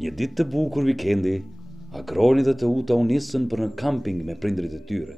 Një ditë të bukur vikendi, Agroni dhe Teuta u nisën për në kamping me prindërit e tyre.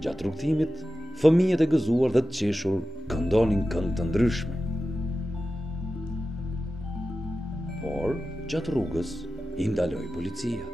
Gjatë rrugëtimit, fëmijët e gëzuar dhe të qeshur këndonin këngë të ndryshme. Por, gjatë rrugës, i ndaloi policia.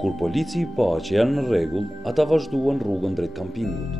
Kur polici i pa që janë në rregull, ata vazhduan rrugën drejt kampingut.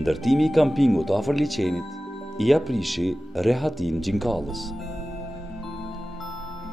Ndërtimi i kampingut afër liqenit ia prishi rehatin gjinkallës.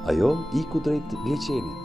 Ajo iku drejt liqenit.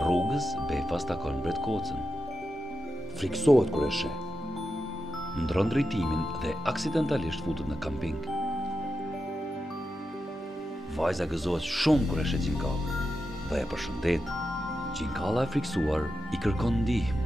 Rrugës befas takon bretkocën. Frikësohet kur e sheh. Ndrron drejtimin dhe aksidentalisht futet në kamping. Vajza gëzohet shumë kur e sheh gjinkallën dhe e përshëndet. Gjinkalla e frikësuar i kërkon ndihmë.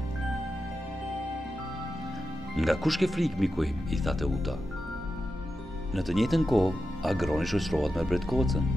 Nga kush ke frikë, miku im, i tha Teuta. Në të njëjtën kohë, Agroni shoqërohet me bretkocën.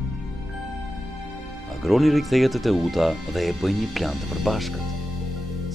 Agroni rikthehet te Teuta dhe e bëjnë një plan të përbashkët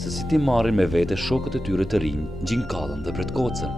se si t'i marrin me vete shokët e tyre të rinj, gjinkallën dhe bretkocën.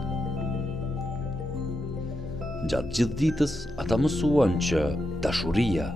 Gjatë gjithë ditës, ata mësuan që dashuria,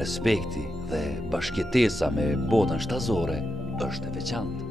respekti dhe bashkjetesa me botën shtazore është e veçantë.